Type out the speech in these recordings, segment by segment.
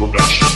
Production.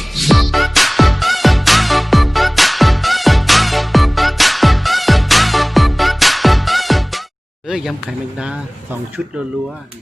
เอ้ยยำไข่แมงดาสองชุดรัวๆ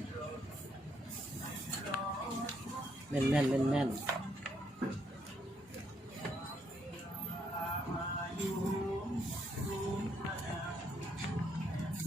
แน่นแน่นแน่นแน่น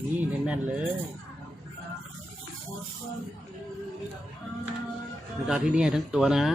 นี่แน่นแน่นเลยแมงดาที่นี่ทั้งตัวนะ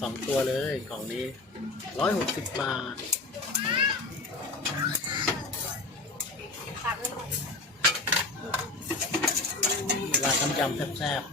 สองตัวเลยกล่องนี้ร้อยหกสิบบาทเวลาทำยำแซ่บๆ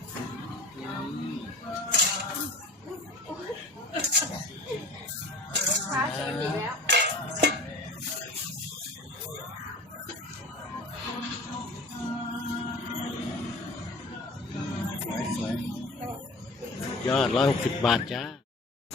ยอดร้อยหกสิบบาทจ้า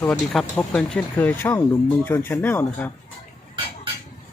สวัสดีครับ พบกันเช่นเคยช่องหนุ่มเมืองชนชาแนลนะครับ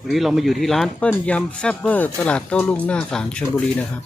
วันนี้เรามาอยู่ที่ร้านเปิ้ลยำแซ่บเบอร์ ตลาดโต้รุ่งหน้าศาลชลบุรีนะครับ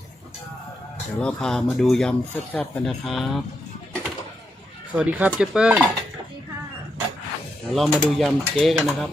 เดี๋ยวเราพามาดูยำแซ่บๆกันนะครับ สวัสดีครับเจ๊เปิ้ลเดี๋ยวเรามาดูยำเจ๊กันนะครับ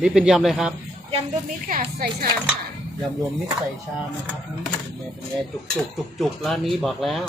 นี่เป็นยำอะไรครับ ยำรวมมิตรค่ะใส่ชามค่ะยำรวมมิตรใส่ชามนะครับนี่เป็นไงเป็นไงจุกจุกจุกจุกๆร้านนี้บอกแล้ว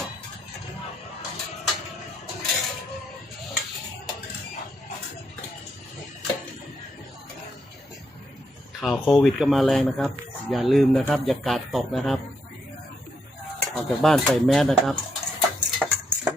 ข่าวโควิดก็มาแรงนะครับ อย่าลืมนะครับอย่ากาดตกนะครับ ออกจากบ้านใส่แมสนะครับ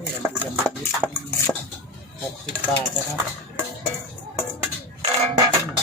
นี่ยำยำรวมมิตรหกสิบบาทนะครับ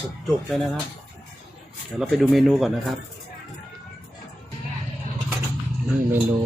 จุกจุกๆเลยนะครับ เดี๋ยวเราไปดูเมนูก่อนนะครับนี่เมนู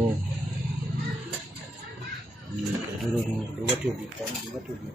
นี่เดี๋ยวดูดูดูวัตถุดิบกันดูวัตถุดิบ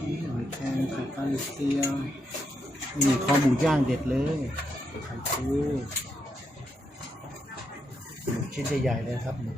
นี่หอยแครงไข่ปลาลิเซียวนี่คอหมูย่างเด็ดเลยไข่ปูหมูชิ้นใหญ่ๆเลยครับหมู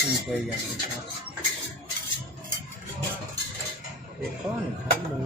ชิ้นใหญ่นะครับเบคอนขาหมู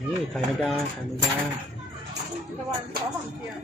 นี่ไข่แมงดาไข่แมงดาตะวันขอหอมเทียม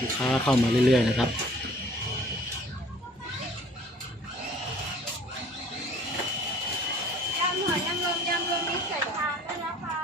ลูกค้าเข้ามาเรื่อยๆนะครับ ยำหอยนางรมยำรวมมิตรใส่ชามได้แล้วค่ะ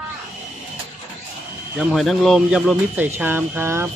ยำหอยนางรมยำรวมมิตรใส่ชามครับ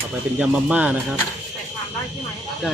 ต่อไปเป็นยำมาม่านะครับใส่ชามได้ใช่ไหมได้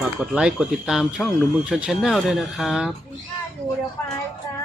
ฝากกดไลค์กดติดตามช่องหนุ่มเมืองชนชาแนลด้วยนะครับกินข้าวอยู่เดี๋ยวไปจ้า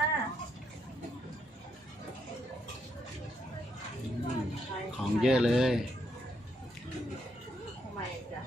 ของเยอะเลยทำไมจ้ะ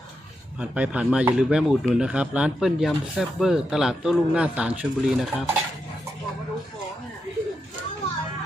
ผ่านไปผ่านมาอย่าลืมแวะมาอุดหนุนนะครับ ร้านเปิ้ลยำแซ่บเบอร์ ตลาดโต้รุ่งหน้าศาลชลบุรีนะครับ บอกมาดูของอ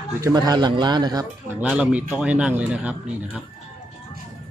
ะ หรือจะมาทานหลังร้านนะครับ หลังร้านเรามีโต๊ะให้นั่งเลยนะครับ นี่นะครับ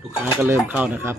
ลูกค้าก็เริ่มเข้านะครับ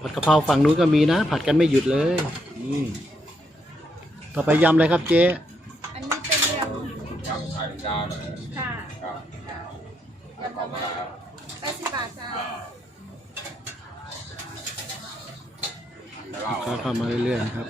ผัดกะเพราฝั่งนู้นก็มีนะ ผัดกันไม่หยุดเลยนี่ต่อไปยำอะไรครับเจ๊อันนี้เป็นยำยำไข่ดาวเลยค่ะครับยำมาม่าแปดสิบบาทจ้าแล้วลูกค้าเข้ามาเรื่อยๆนะครับ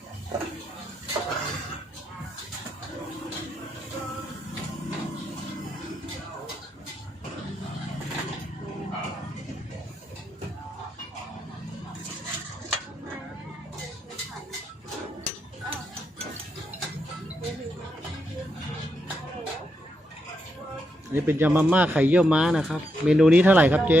นนี่เป็นยำมาม่าไข่เยี่ยวม้านะครับ เมนูนี้เท่าไหร่ครับเจ๊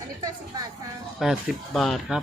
อันนี้แปดสิบบาทค่ะแปดสิบบาทครับ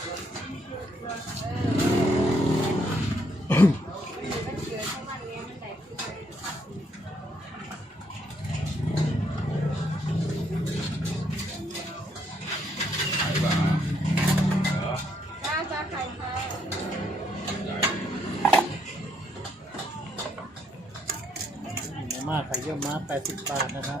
ี่ยวมา80 บาทนะครับ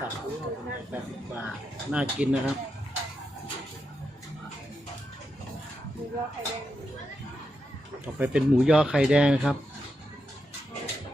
ตับ80 บาท น่ากินนะครับ ต่อไปเป็นหมูยอไข่แดงครับ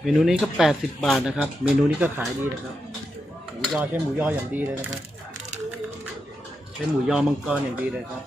เมนูนี้ก็ 80 บาทนะครับ เมนูนี้ก็ขายดีนะครับ หมูยอใช้หมูยออย่างดีเลยนะครับ ช้หมูยอมังกรอย่างดีเลยครับ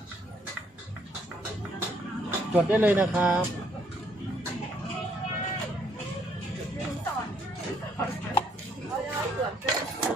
จดได้เลยนะครับ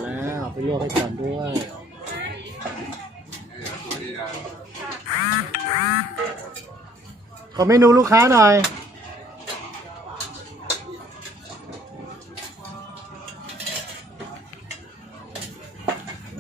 แล้วไปลวกให้ก่อนด้วยขอเมนูลูกค้าหน่อย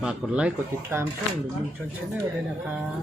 ฝากกดไลค์กดติดตามช่องหนุ่มมุมชนชาแนลด้วยนะครับ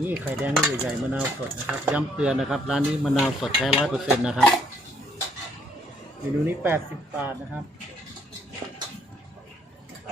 นี่ไข่แดงลูกใหญ่ๆมะนาวสดนะครับ ย้ำเตือนนะครับ ร้านนี้มะนาวสดแท้ร้อยเปอร์เซ็นต์นะครับเมนูนี้แปดสิบบาทนะครับ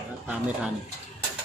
ถ้าตามไม่ทัน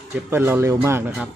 เจเปิลเราเร็วมากนะครับ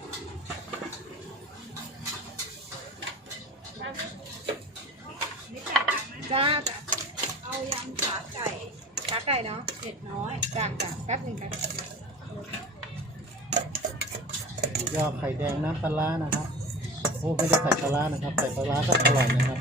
จ้าจ้ะเอายำขาไก่ขาไก่เนาะเผ็ดน้อยจ้าจ้ะแป๊บหนึ่งนะ หมูยอไข่แดงน้ำปลาร้านะครับโอ้ไม่ได้ใส่ปลาร้านะครับใส่ปลาร้าก็อร่อยนะครับ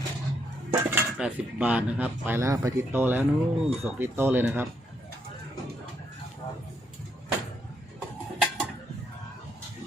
80บาทนะครับ ไปแล้วไปที่โต๊ะแล้วนู้นส่งที่โต๊ะเลยนะครับ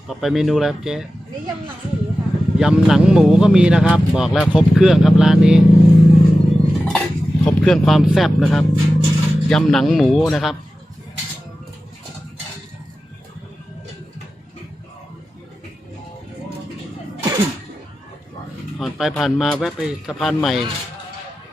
ต่อไปเมนูแล้วเจ๊อันนี้ยำหนังหมูค่ะยำหนังหมูก็มีนะครับ บอกแล้วครบเครื่องครับร้านนี้ ครบเครื่องความแซ่บนะครับยำหนังหมูนะครับ ผ่านไปผ่านมาแวะไปสะพานใหม่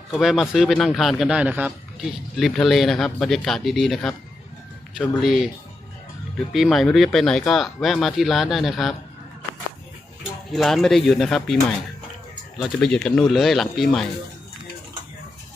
ก็แวะมาซื้อไปนั่งทานกันได้นะครับ ที่ริมทะเลนะครับ บรรยากาศดีๆนะครับชลบุรี หรือปีใหม่ไม่รู้จะไปไหนก็แวะมาที่ร้านได้นะครับ ที่ร้านไม่ได้หยุดนะครับ ปีใหม่ เราจะไปหยุดกันนู่นเลยหลังปีใหม่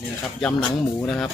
นี่นะครับยำหนังหมูนะครับ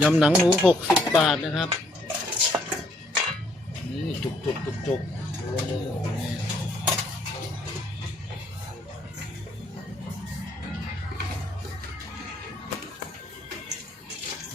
ยำหนังหมูหกสิบบาทนะครับ นี่จุกจุกจุกจุก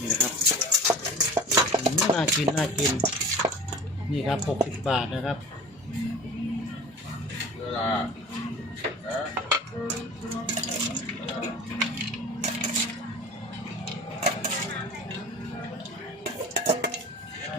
นี่นะครับน่ากิน น่ากิน นี่ครับหกสิบบาทนะครับ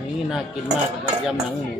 นี่น่ากินมากนะครับยำหนังหมู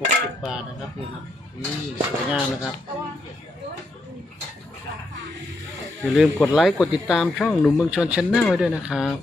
หกสิบาทนะครับนี่ครับนี่สวยงามนะครับอย่าลืมกดไลค์กดติดตามช่องหนุ่มเมืองชนชแนลไว้ด้วยนะครับ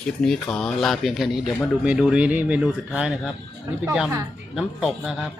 คลิปนี้ขอลาเพียงแค่นี้เดี๋ยวมาดูเมนูนี้นี่เมนูสุดท้ายนะครับ อันนี้เป็นยำน้ำตกนะครับ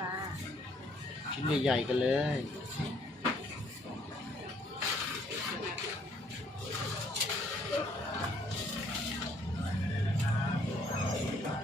ชิ้นใหญ่ๆกันเลย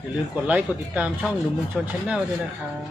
อย่าลืมกดไลค์กดติดตามช่องหนุ่มเมืองชนชแนลด้วยนะครับ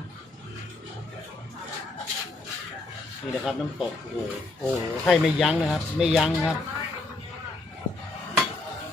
นี่นะครับน้ำตกโอ้โหโอ้โหให้ไม่ยั้งนะครับ ไม่ยั้งครับ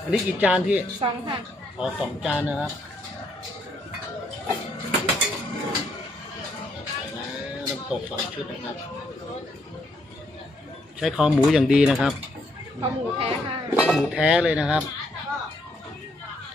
อันนี้กี่จานพี่สองค่ะขอสองจานนะครับแล้วน้ำตกสองชุดนะครับ ใช้คอหมูอย่างดีนะครับข้าวหมูแท้ค่ะหมูแท้เลยนะครับ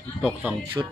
น้ำตกสองชุด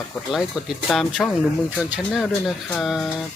ากกดไลค์กดติดตามช่องหนุ่มเมืองชนชาแนลด้วยนะครับ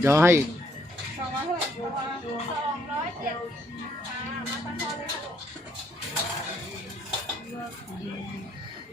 เดี๋ยวให้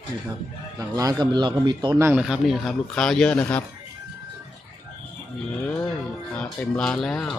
นี่ครับหลังร้านก็มีเราก็มีโต๊ะนั่งนะครับ นี่นะครับ ลูกค้าเยอะนะครับนี่เลยลูกค้าเต็มร้านแล้ว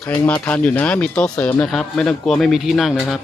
ใครยังมาทานอยู่นะ มีโต๊ะเสริมนะครับ ไม่ต้องกลัวไม่มีที่นั่งนะครับ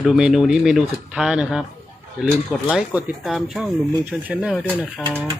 มาดูเมนูนี้เมนูสุดท้ายนะครับ อย่าลืมกดไลค์กดติดตามช่องหนุ่มเมืองชนชาแนลด้วยนะครับ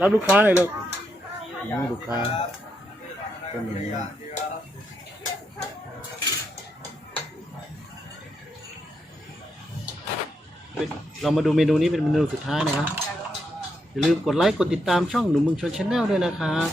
รับลูกค้าหน่อยลูกนี่ลูกค้าเป็นอย่างนี้เป็นเรามาดูเมนูนี้เป็นเมนูสุดท้ายนะครับ อย่าลืมกดไลค์กดติดตามช่องหนุ่มเมืองชนชาแนลด้วยนะครับ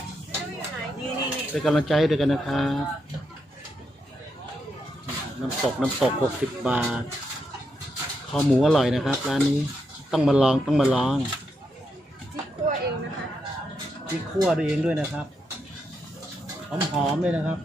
นี่นี่นี่เป็นกำลังใจให้ด้วยกันนะครับ น้ำตกน้ำตกหกสิบบาทคอหมูอร่อยนะครับ ร้านนี้ต้องมาลองต้องมาลองจิ๊กคั่วเองนะคะที่คั่วด้วยเองด้วยนะครับหอมๆเลยนะครับ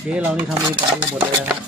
เจ๊เรานี่ทำเองกับมือหมดเลยนะครับ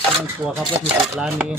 ไม่ต้องกลัวครับวัตถุดิบร้านนี้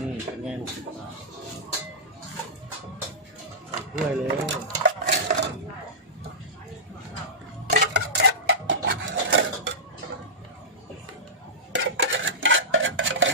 นี่เป็นไงหกสิบบาทใส่ถ้วยเลย ครับ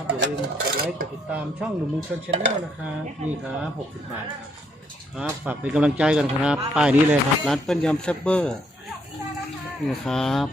อย่าลืมกดไลค์กด ติดตามช่องหนุ่มเมืองชนชาแนลนะครับนี่ครับ60บาทครับฝากเป็นกำลังใจกันครับ ป้ายนี้เลยครับ ร้านเปิ้ลยำแซ่บเบอร์นี่นะครับ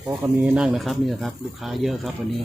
โต๊ะก็มีให้นั่งนะครับนี่นะครับ ลูกค้าเยอะครับวันนี้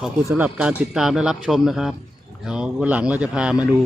ขอบคุณสำหรับการติดตามและรับชมนะครับ เดี๋ยววันหลังเราจะพามาดู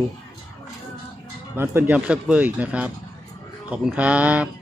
ร้านเปิ้ลยำแซ่บเบอร์อีกนะครับ ขอบคุณครับ